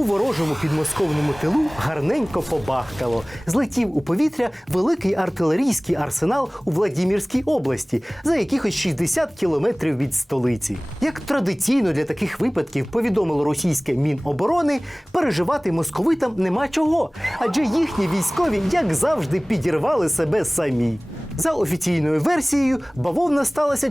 У ворожому підмосковному тилу гарненько побахкало. Злетів у повітря великий артилерійський арсенал у Владімірській області за якихось 60 кілометрів від столиці. Як традиційно для таких випадків повідомило російське міноборони, переживати московитам нема чого, адже їхні військові, як завжди, підірвали себе самі. За офіційною версією, бавовна сталася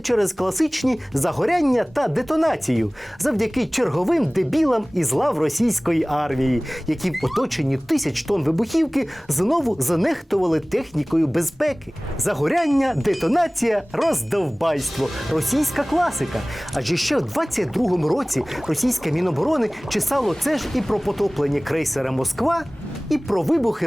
через класичні загоряння та детонацію завдяки черговим дебілам із лав російської армії, які в оточенні тисяч тонн вибухівки знову занехтували технікою безпеки. Загоряння, детонація, роздовбайство російська класика. Адже ще в 22-му році російське міноборони чесало це ж і про потоплення крейсера Москва, і про вибухи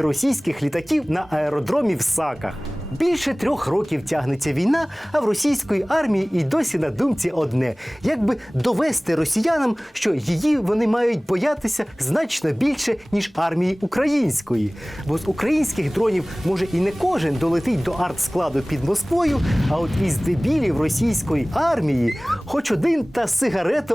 російських літаків на аеродромі в Саках. Більше трьох років тягнеться війна, а в російської армії і досі на думці одне: якби довести росіянам, що її вони мають боятися значно більше, ніж армії української. Бо з українських дронів може і не кожен долетить до артскладу під Москвою, а от із дебілів російської армії хоч один та сигарету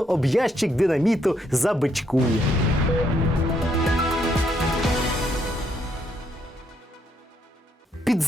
об ящик динаміту забичкує.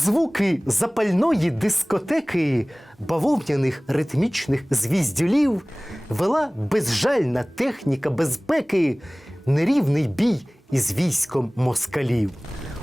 Звуки запальної дискотеки бавовняних ритмічних звіздюлів вела безжальна техніка безпеки, нерівний бій із військом москалів.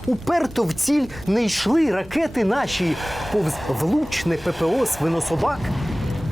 Уперто в ціль не йшли ракети наші, повз влучне ППО свинособак.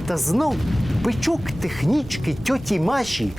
Та знов бичок технічки тьоті Маші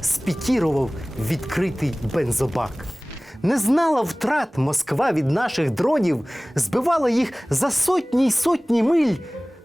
спікірував відкритий бензобак. Не знала втрат Москва від наших дронів, збивала їх за сотні й сотні миль,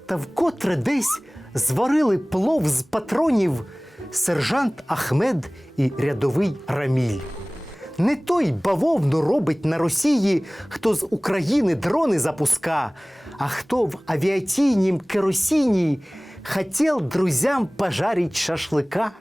та вкотре десь зварили плов з патронів сержант Ахмед і рядовий Раміль. Не той бавовну робить на Росії, хто з України дрони запуска, а хто в авіаційнім керосіні хотів друзям пожарить шашлика.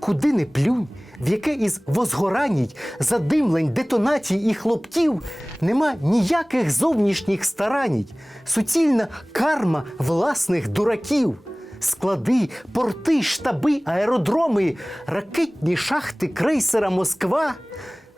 Куди не плюнь, в яке із возгораній, задимлень, детонацій і хлоптів нема ніяких зовнішніх стараній, суцільна карма власних дураків. Склади, порти, штаби, аеродроми, ракетні шахти крейсера Москва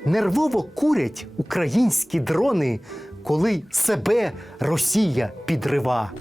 нервово курять українські дрони, коли себе Росія підрива.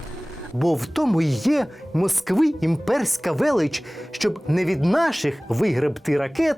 Бо в тому й є Москви імперська велич, щоб не від наших вигребти ракет,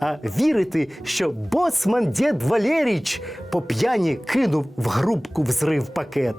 а вірити, що боцман дід Валеріч по п'яні кинув в грубку взрив пакет.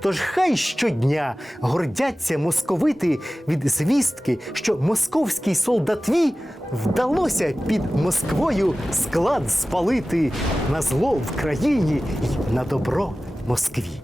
Тож хай щодня гордяться московити від звістки, що московській солдатві вдалося під Москвою склад спалити на зло в країні й на добро Москві.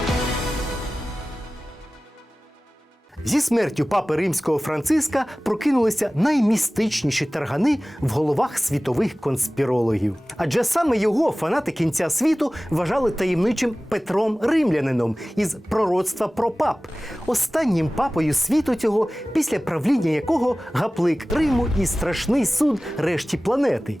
Зі смертю папи римського Франциска прокинулися наймістичніші таргани в головах світових конспірологів. Адже саме його фанати кінця світу вважали таємничим Петром Римлянином із пророцтва про пап, останнім папою світу цього, після правління якого гаплик Риму і страшний суд решті планети.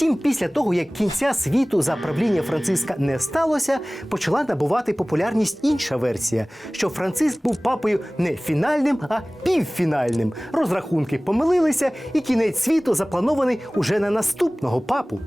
Утім, після того, як кінця світу за правління Франциска не сталося, почала набувати популярність інша версія, що Франциск був папою не фінальним, а півфінальним. Розрахунки помилилися, і кінець світу запланований уже на наступного папу.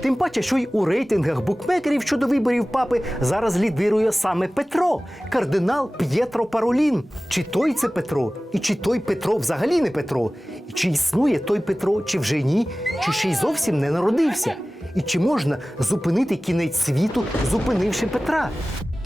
Тим паче, що й у рейтингах букмекерів щодо виборів папи зараз лідирує саме Петро, кардинал П'єтро Паролін. Чи той це Петро, і чи той Петро взагалі не Петро? І чи існує той Петро, чи вже ні, чи ще й зовсім не народився? І чи можна зупинити кінець світу, зупинивши Петра?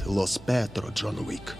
Лос Петро, Джон Уік.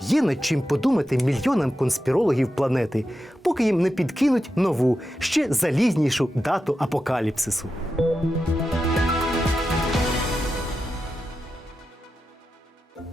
Є над чим подумати мільйонам конспірологів планети, поки їм не підкинуть нову, ще залізнішу дату апокаліпсису.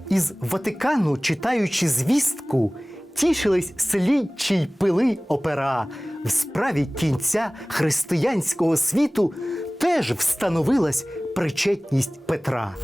Із Ватикану, читаючи звістку, тішились слідчі й пили опера. В справі кінця християнського світу теж встановилась причетність Петра.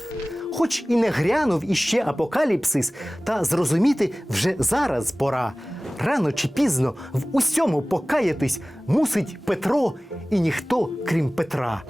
Хоч і не грянув іще апокаліпсис, та зрозуміти вже зараз пора. Рано чи пізно в усьому покаятись мусить Петро і ніхто, крім Петра.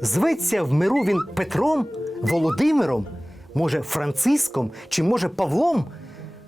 Зветься в миру він Петром, Володимиром, може, Франциском чи може Павлом.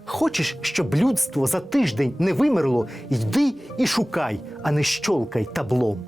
Хочеш, щоб людство за тиждень не вимерло, йди і шукай, а не щолкай таблом.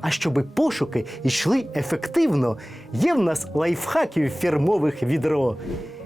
А щоби пошуки йшли ефективно, є в нас лайфхаків фірмових відро.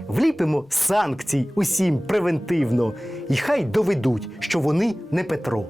Вліпимо санкцій усім превентивно, і хай доведуть, що вони не Петро.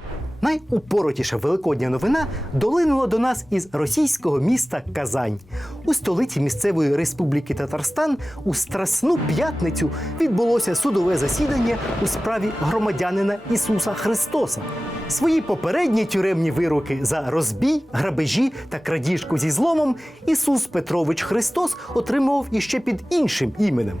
Найупоротіша великодня новина долинула до нас із російського міста Казань. У столиці місцевої республіки Татарстан у Страсну п'ятницю відбулося судове засідання у справі громадянина Ісуса Христоса. Свої попередні тюремні вироки за розбій, грабежі та крадіжку зі зломом Ісус Петрович Христос отримував іще під іншим іменем.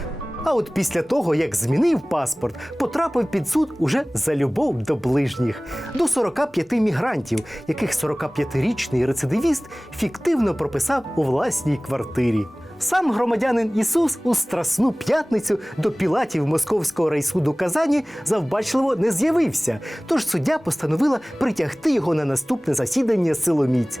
А от після того, як змінив паспорт, потрапив під суд уже за любов до ближніх, до 45 мігрантів, яких 45-річний рецидивіст фіктивно прописав у власній квартирі. Сам громадянин Ісус у страсну п'ятницю до пілатів Московського райсуду Казані завбачливо не з'явився. Тож суддя постановила притягти його на наступне засідання силоміць.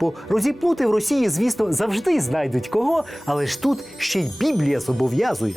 Бо розіпнути в Росії, звісно, завжди знайдуть кого, але ж тут ще й Біблія зобов'язує.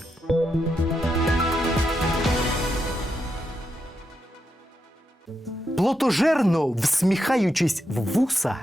Плотожерно всміхаючись в вуса,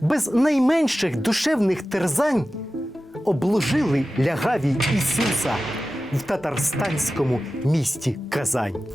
без найменших душевних терзань обложили лягаві Ісуса в татарстанському місті Казань.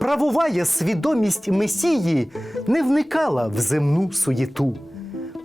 Правовая свідомість Месії не вникала в земну суєту.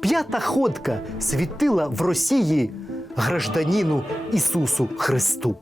П'ята ходка світила в Росії гражданіну Ісусу Христу.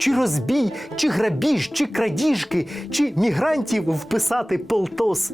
Чи розбій, чи грабіж, чи крадіжки, чи мігрантів вписати полтос.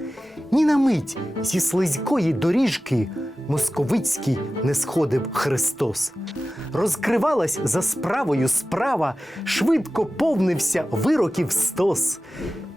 Ні на мить зі слизької доріжки московицький не сходив Христос. Розкривалась за справою справа, швидко повнився вироків стос.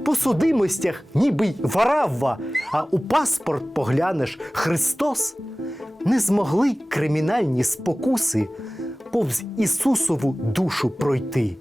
По судимостях ніби й варавва, а у паспорт поглянеш Христос. Не змогли кримінальні спокуси повз Ісусову душу пройти.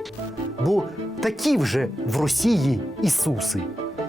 Бо такі вже в Росії Ісуси.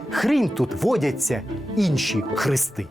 Хрін тут водяться інші христи.